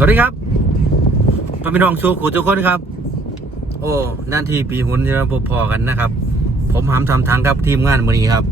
สวัสดีครับพ่อพี่น้องสู่ขู่ทุกคนครับ โอ้นาทีปีหุ่นจะมาพบพอกันนะครับ ผมหามทำทางครับทีมงานมือนี้ครับ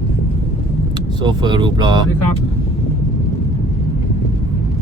โซเฟอร์รูปรอสวัสดีครับ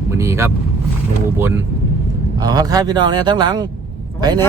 มือนี้ครับหมูบนเอาทักทายพี่น้องเนี่ยทั้งหลัง ไปไหน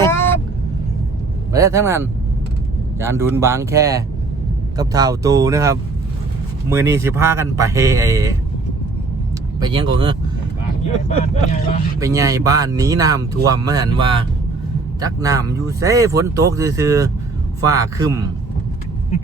ไปได้ทั้งนั้นยานดุนบางแค่กับเท่าตูนะครับ มือนี้สิพากันไปไอ้ไปยังก่อนเงอ ไปใหญ่บ้านนี้น้ำท่วมเมาหันว่า จักน้ำอยู่เซ่ฝนตกซื่อๆฟ้าคึม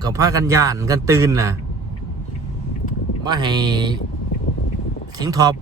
กับพากันยานกันตื่นน่ะ มาให้สิงท็อป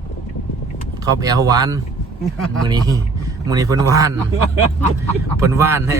ท็อปแอลวานมือนี้มือนี้เพิ่นว่านเพิ่นว่านให้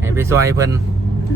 ให้ไปซอยเพิ่น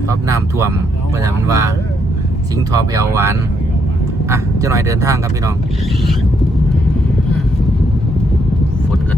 ท็อปน้ำท่วมเพิ่นว่ามันว่า สิงท็อปแอลวานอะเจะหน่อยเดินทางครับพี่น้อง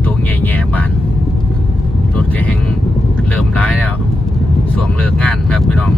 ตกแง่ๆบานรถแกแหงเริ่มร้ายแล้วส่วงเลิกงานครับพี่น้อง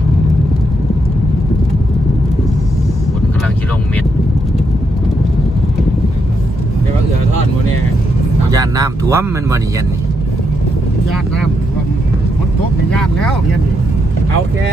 ฝนกำลังชิลงเม็ดเดี๋ยวว่าเอือทอดหมดเนี่ยย่านน้ำท่วมแมันบ่นี่ยันนี่ญาติน้ำความฝนตกในญาติแล้วเยันนี่เอาแค่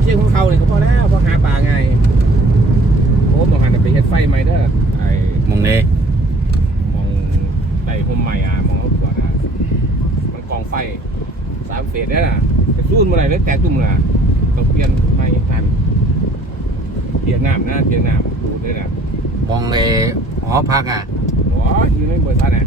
เชี่ยของเขาเนี่ยก็พอแล้วพอหาปลาไงโอ้มองหันไปเฮ็ดไฟใหม่เด้อไอ้มองเลยมองไต่ห่มใหม่อะมองเอาตัวนะมันกองไฟสามเฟสเนี่ยน่ะจะสู้เมื่อไหร่แล้วแตกตุ่มน่ะต้องเปลี่ยนใหม่ทันเปลี่ยนน้ำนะเปลี่ยนน้ำดูด้วยนะมองเลยหอพักอะโอ้ยอยู่ในบริษัทน่ะ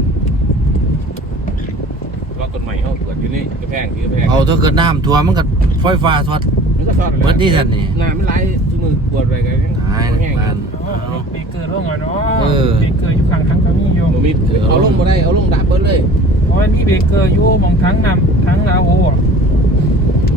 รอต้นใหม่เขาเกิดอยู่นี่กระแพงที่กระแพงเอาถ้าเกิดน้ำท่วมมันก็ไฟฟ้าสดมันก็ทอดเลยเบิดนี่ท่านนี่น้ำมันไหลที่มือปวดไปกันตายแห้งบ้านอ๋อเอาเบเกอร์ร่วงเหรอเนาะเออเบเกอร์อยู่ข้างทั้งก็มีอยู่มันมีเอาลงมาได้เอาลงดับเบิ้ลเลยเพ ราะว่านี่เบเกอร์อยู่หมองทั้งนำทั้งลาโออะ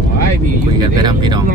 โอ้ยพี่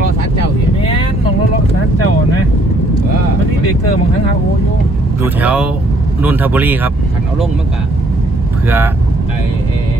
รอสารเจ้าพี่แม่นหมองรถรถนั้นเจ้านะเออมันนี่เบเกอร์หมองทั้งลาโออยู่อยู่แถวนนทบุรีครับ ขันเอาลงมันกะเพื่อไอ้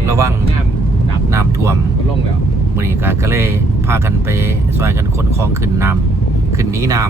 ระวัง น้ำดับน้ำท่วมก็ลงแล้วมือนี้ก็ก็เลยพากันไปซอยกันคนคลองขึ้นน้ำขึ้นหนี้น้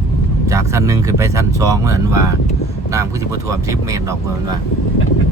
ำจากชั้นหนึ่งขึ้นไปชั้นสองเหมือนว่าน้ำคือสิบท่วมสิบเมตรดอกเหมือนว่านี่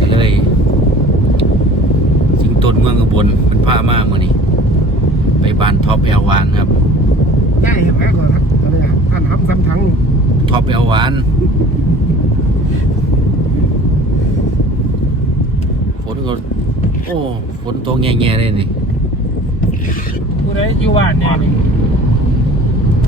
ก็เลยสิงต้นเมืองอุบลเป็นผ้ามามือนี้ไปบ้านท็อปแอลวานครับได้เห็นไหมก่อนครับตอนนี้ท่านทำซ้ำทั้งท็อปแอลวานฝนก็โอ้ฝนตกแง่ๆเลยนี่ผู้ใดอยู่บ้านเนี่ยนี่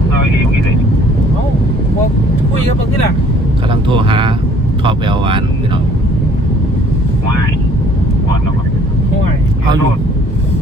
เราเองนี่เลยเอ้าบอกคุยกับมึงนี่แหละกำลังโทรหาท็อปแอลวานพี่น้อง ว่ายก่อนเราก็ห่วยเอาอยู่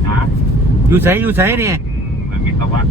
หาอยู่ไสอยู่ไสนี่มันมีตะวัน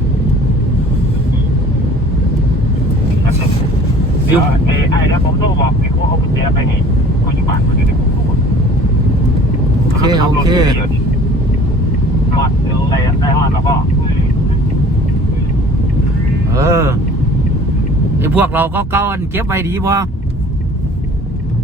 อันหนึ่งเดี๋ยวเอไอ้แล้วผมต้องบอกให้เขาเอากุญแจไปนี่คนอยู่บ้านคนอยู่ในกรุงเทพโอเคโอเคหมดได้ได้หอดแล้วก็เออไอพวกเราก็เก่าๆอันเก็บไว้ดีบ่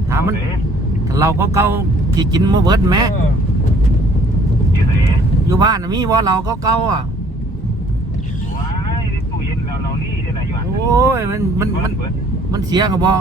ถามมันถ้า เราก็เก่าที่กินมาเบิดแหมเออยี่สิบอยู่บ้านน่ะมีบ่เราก็เก่าอะว้ายในตู้เย็นเราเรานี่ได้ไหนอยู่อะโอ้ยมันมันมันมันเสียก็บ่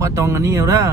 บ่ต้องอันนี้เอาเด้อ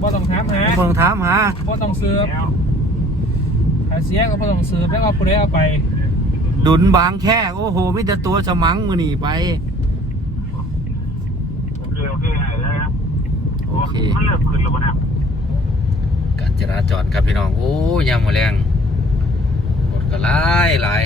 บ่ต้องถามหาบ่ต้องถามหาบ่ต้องซื้อแล้วถ้าเสียก็บ่ต้องซื้อแล้วก็ผู้ใดเอาไป ดุนบางแค่โอ้โหมีแต่ตัวสมังมื้อนี้ไปโอเคโอเคเลยครับโอเคมันเริ่มขึ้นแล้วนะการ จราจรครับพี่น้อง โอ้ยยามมื้อแรงรถก็หลายหลาย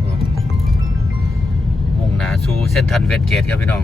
โอ้มุ่งหน้าสู่เส้นทันเวสเกตครับพี่น้อง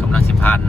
กำลังสิผ่าน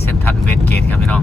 เส้นทันเวสเกตครับพี่น้อง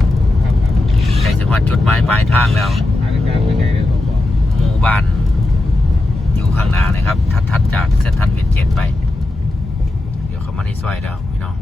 ใกล้จะมาจุดหมายปลายทางแล้วอาการเป็นไงเนี่ยผมบอกหมู่บ้านอยู่ข้างหน้านะครับ ทัดทัด จากเส้นทันเวียนเจ็ดไป เดี๋ยวเขามาในซอยแล้วพี่น้อง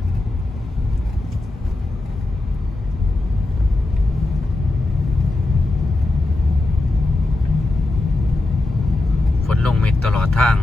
ฝนลงเม็ดตลอดทาง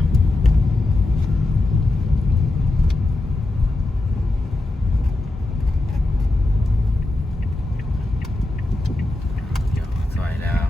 เดี๋ยวซอยแล้ว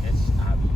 เอสอาร์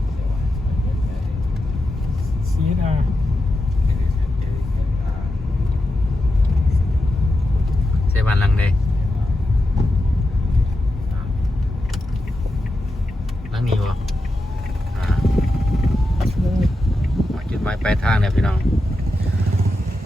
ทั้งนี้วะอ่ามาจุดหมายป ลายทางเนี่ยพี่น้อง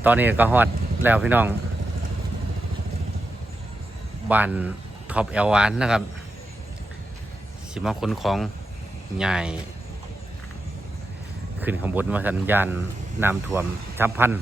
ตอนนี้ก็ฮอดแล้วพี่น้องบ้านท็อปเอลวานนะครับสิมาคนของใหญ่ขึ้นข้างบนว่าสัญญาณน้ำท่วมชับพัน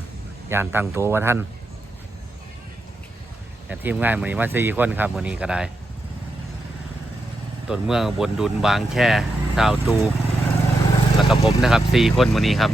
ยานตั้งตัวว่าท่านแต่ทีมงานมือนี้มาสี่คนครับมือนี้ก็ได้ต้นเมืองบนดุนบางแช่สาวตู แล้วก็ผมนะครับสี่คนมือนี้ครับ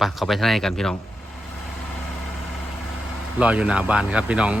ปะเขาไปข้างในกันพี่น้อง รออยู่หน้าบ้านครับพี่น้อง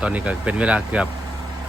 ตอนนี้ก็เป็นเวลาเกือบ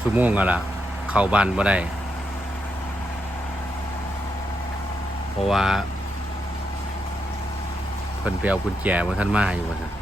ชั่วโมงแล้วล่ะ เข้าบ้านบ่ได้ เพราะว่าเพิ่นไปเอากุญแจมาท่านมาอยู่ว่าซั่น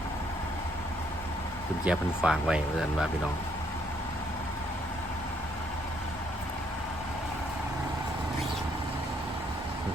กุญแจเพิ่นฝากไว้ว่าท่านว่าพี่น้อง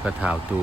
ก็ถ่าวตู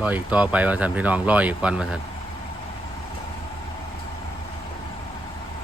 รออีกต่อไปว่าสันพี่น้องรออีกก่อนว่าสัน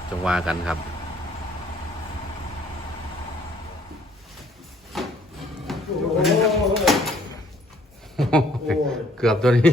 จงว่ากันครับเกือบตัวนี้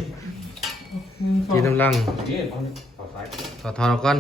กินน้ำลังนี่ตอนต่อสายถอดถอดออกก่อน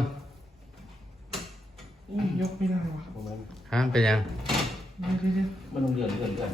อุ้ยยกไม่ได้วะประมาณฮะเป็นยังเดี๋ยวเดี๋ยวมันต้องเลื่อนเลื่อนเลื่อน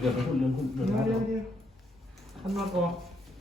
เลื่อนไปพุ่นเลื่อนพุ่นเลื่อน เดี๋ยวมาเดี๋ยวเดี๋ยวขันน็อตออก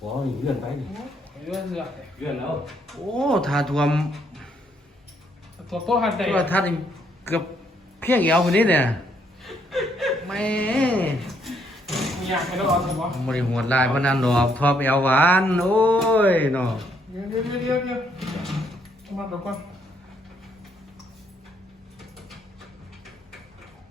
โอ้ยเลื่อนไปนี่เลื่อนเสือเลื่อนแล้วโอ้ทาทวมตัวโต๊ะหัดได้ตัวทัดนี่เกือบเพียงเอวคนนี้เนี่ยแม่มีอยากให้เราเอาสิวะบริหัวลายพนันดอกทอบเอวหวานโอ้ยเนาะเดี๋ยวเดี๋ยวเดี๋ยวเดี๋ยวเดี๋ยวขันน็อตออกก่อน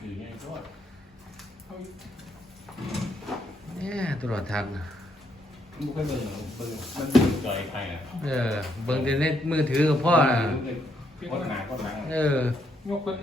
อยู่ไงก็ เอาอีกเนี่ยตลอดทัน มันไม่ค่อยเบิ่งหรอกเบิ่งมันเบิ่งจอยใครอะเออ เบิ่งแต่ในมือถือกับพ่อน่ะปิดกดก่อนหนากดหลังเออ ยกขึ้น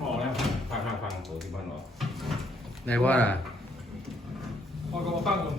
พอแล้วฟังฟังฟังโอ้ที่บ้านหรอในว่าน่ะพอกระบอกตั้งก่อน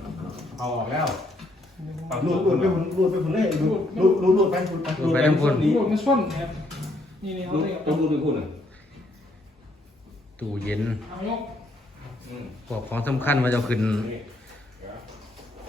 เอาออกแล้วฟังรูดรูดไปหุ่นรูดไปหุ่นเลยรูดรูดรูดรูดไปรูดไปดูไปทั้งคนนี่มันส้นเนี่ยนี่นี่เขารูดเรียกต้องรูดไปพุ่นอะตู้เย็นเอายกอืม พวกของสำคัญว่าจะขึ้นนี่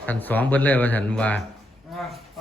ชั้นสองเบิ้เลยว่าฉันว่าอ่าไป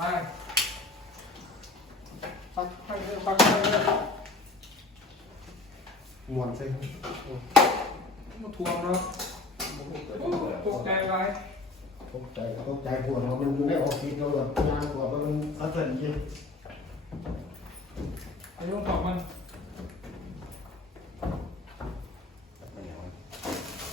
ปักไปเลยปักไปเลยหมวนใส่มาทวงเนาะโอ้ตกใจไรตกใจตกใจปวดเรามันอยู่ในออฟฟิศเราแบบงานปวดมันอัศจรรย์อายุตอบมัน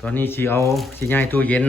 ตอนนี้สิเอาสิย้ายตู้เย็น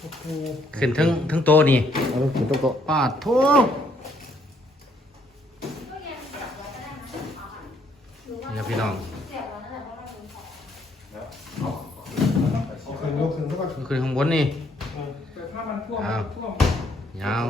โอ้โหขึ้นทั้งทั้งโต๊ะนี่เอาลูกต้องก็ปาดโทนี่ครับพี่น้องขึ้นยกขึ้นทุกคนขึ้นข้างบนนี่แต่ถ้ามันท่วมอ้าวท่วมยาว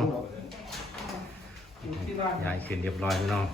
อยู่ที่ร้านย้ายขึ้นเรียบร้อยพี่น้อง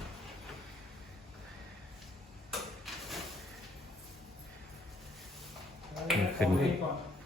ขึ้น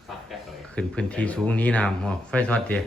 สับแก๊สเลยขึ้นพื้นที่สูงนี้น้ำหัวไฟทอดเดีย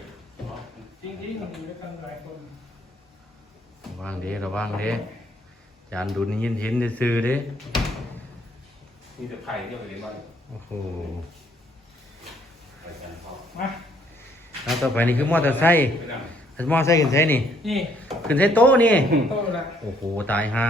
จริงจริงๆอยู่ด้วยกันหลายคนระวังเด้ระวังเด้จานดุนยินเห็นได้ซื้อเด้มีแต่ไข่ที่เราเรียนว่าโอ้โหไปกันพ่อมาแล้วต่อไปนี่คือมอเตอร์ไซค์ไปนั่งถ้ามอเตอร์ไซค์ขึ้นใช้นี่นี่ขึ้นใช้โต๊ะนี่โต๊ะละโอ้โหตายห่า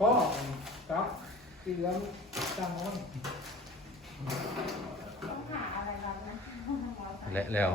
พ่อครับที่แล้วจ้างมัน และแล้ว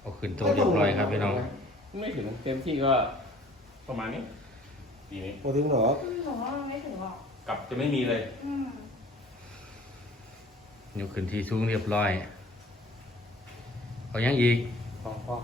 เอาขึ้นโต๊ะเรียบร้อยครับพี่น้อง ไม่ถึงเต็มที่ก็ประมาณนี้ปีนี้พอถึงหรอหนูว่ามันไม่ถึงหรอกกลับจะไม่มีเลย อืมยกขึ้นที่สูงเรียบร้อย เอายังอีกพ่อพ่อ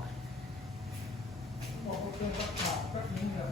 บอกว่าเป็นรักษาก็ยิงแบบ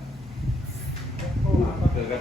โทรหาก่อนเธอก็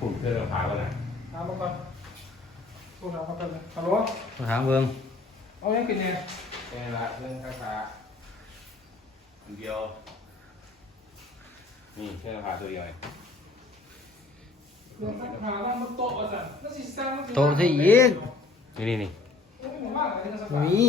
ปุ่นเธอก็พาแล้วนะหามาก่อน โทรหาเขาก่อนเลยฮัลโหลมาถามเบิ่งเอายังกินเนี่ยแค่ละเรื่องคาถาอันเดียว นี่แค่คาถาตัวเดียวเองเรื่องหาว่ามันโต๊ะอะจ้ะนั่นสิสร้างมันสิโต๊ะที่อีกนี่นี่นี่โอ้ยหมู่บ้านอะไรกันสักมี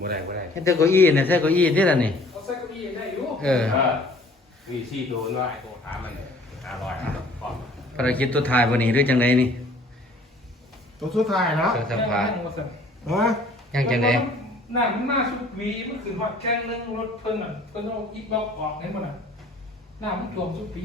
บ่ได้บ่ได้แค่เต้าเก้าอี้เนี่ยใช่เก้าอี้นี่แหละนี่ เอาใส่เก้าอี้ได้อยู่เเออมีซี่โดนว่าไอ้ตัวขามันหาลอยพร้อมภารกิจตัวท้ายวันนี้หรือจังไดนี่ ตัวสุดท้ายนะเครื่องซักผ้าฮะยังจังไดหน้ามันมาสุดวีมันคือฮอดแข้งนึงรถเพิ่นน่ะเพิ่นเอาอีบล็อกออกให้มันน่ะหน้ามันท่วมสุดปี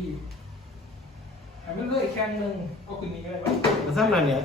ให้มันเลยแข้งนึงเอาขึ้นนี่ก็ได้ปะแต่ซ้ำนั่นเนี่ย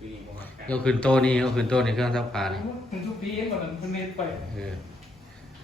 ปีประมาณแปดยกขึ้นโตะนี่ยกขึ้นโตะนี่เครื่องซักผ้านี่มันสุดปีให้มันนั่นเพิ่นเน็ตไปเออ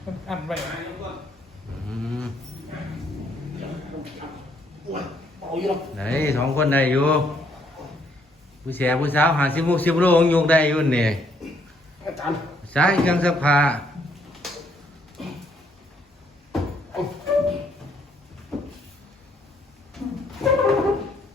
มันอันไว้อืมเป่าอยู่หรอกไหนสองคนได้อยู่ ผู้แชร์ผู้สาวหาสิบหกสิบโลยกได้อยู่นี่อาจารย์ใช้เครื่องซักผ้า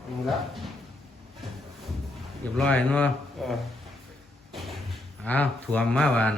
อยู่แล้วเรียบร้อยเนาะเอออ้าวถ่วมมาวัน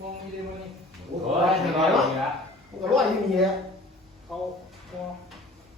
มองนี่ได้บ่นี่โอ้โอ้ยยเห็นร้ไหมอยเนาะนี่ละมันก็ร้อยที่มีเนี่ยเขาพอ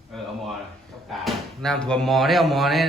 เออเอามอนะกับตาน้ำท่วมหมอได้เอาหมอเนี่ย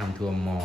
น้ำท่วมหมอ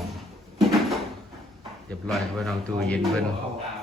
เรียบร้อยไว้ลองตู้เย็นเพิ่นเอาตา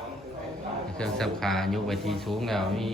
เครื่องซักผ้ายกไปที่สูงแล้วมี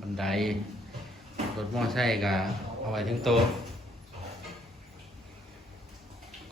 บันไดรถมอไซค์ก็เอาไว้ถึงโต๊ะ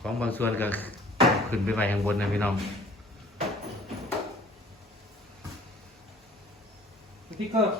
ของบางส่วนก็ขึ้นไปไว้ข้างบนนะพี่น้องสติ๊กเกอร์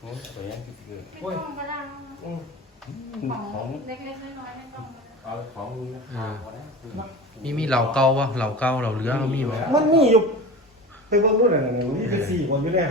โอ้ยสวยยังที่เกิดโอ้ยก็ได้อืมของเล็กๆน้อยๆไม่ต้องก็ได้ เอาของมึงนะข้าวก็ได้มีมีเหล่าเก่าวะเหล่าเก่าเหล่าเหลือเขามีไหมมันมีอยู่ไปเบิ่งนู่นน่ะนี่มีเป็นสี่คนอยู่แล้ว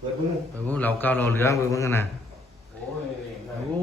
เปิดเบิ่งไปพวกเหล่าเก่าเหล่าเหลือไปเบิ่งกันนะโอ้ยน่าโอ้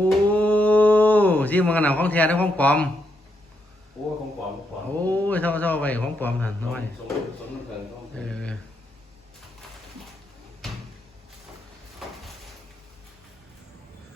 ที่มันกันหนาของแท้ได้ของปลอม โอ้ยของปลอมของปลอมโอ้ยเท่าเท่าไปของปลอมทันน้อยสมสมเกินต้องเออ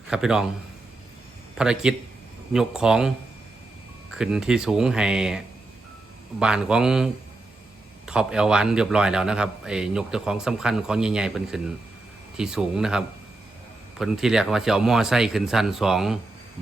ครับพี่น้องภารกิจยกของ ขึ้นที่สูงให้บ้านของท็อปเอลวันเรียบร้อยแล้วนะครับไอ้ยกเจ้าของสำคัญของใหญ่ๆเป็นขึ้นที่สูงนะครับเพิ่นที่แรกว่าจะเอาหม้อไส้ขึ้นสั้นสอง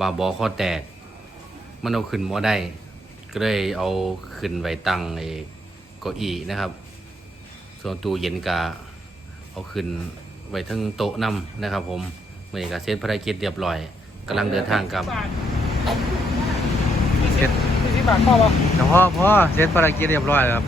บาบอข้อแตก มันเอาขึ้นบ่ได้ก็เลยเอาขึ้นไว้ตั้งไอ้เก้าอี้นะครับ ส่วนตู้เย็นก็เอาขึ้นไว้ทั้งโต๊ะนํนะครับ ผมเมื่อนี้ก็เสร็จภารกิจเรียบร้อยกำลังเดินทางกลับ เสร็จยี่สิบบาทพอปะแต่พ่อพ่อเสร็จภารกิจเรียบร้อยแล้วครับ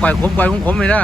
ก่อยขมก่อยขมขมเลยนะ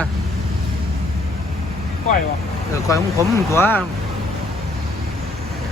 ก้อยวะเออก่อยขมขมตัว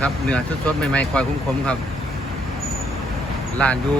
ครับเนื้อสดๆใหม่ๆก่อยขมขมครับร้านอยู่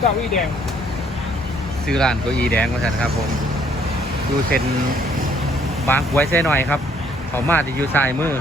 เจ้าอีแดงซื้อร้านเก้าอี้แดงมาสันครับผมอยู่เส้นบางกวยไส้หน่อยครับเขามาที่อยู่ซ้ายมือ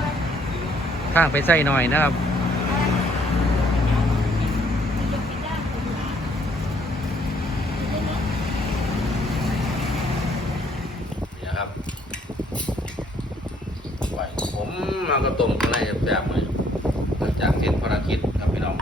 ทางไปไส้หน่อยนะครับ นี่นะครับไหวผมมากระต้มอะไร แบบๆเลยหลังจากเสร็จภารกิจครับพี่น้อง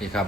นี่ครับ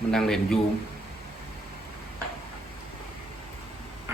มันนั่งเรียนอยู่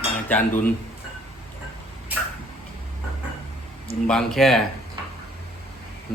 บางอาจารย์ดุลดุลบางแค่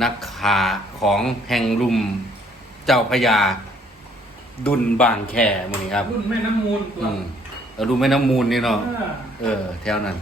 นักขาของแห่งลุ่มเจ้าพญา ดุลบางแค่มือนี้ครับ รุ่นแม่น้ำมูลตัวอืมเราดูแม่น้ำมูลนี่เนาะ อ่าเออ แถวนั้น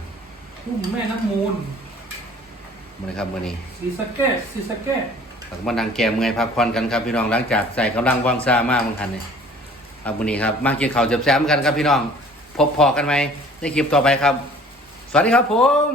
รุ่นแม่น้ำมูลมือนี้ครับมือนี้สีสะเกตสีสะเกตเรามานั่งแก้เมื่อยพักผ่อนกันครับพี่น้องหลังจากใส่กำลังว่างซ่ามากบางทันนี่ครับมือนี้ครับ มากินข้าวเจ็บแซมกันครับพี่น้อง พบพอกันไหมในคลิปต่อไปครับ สวัสดีครับผม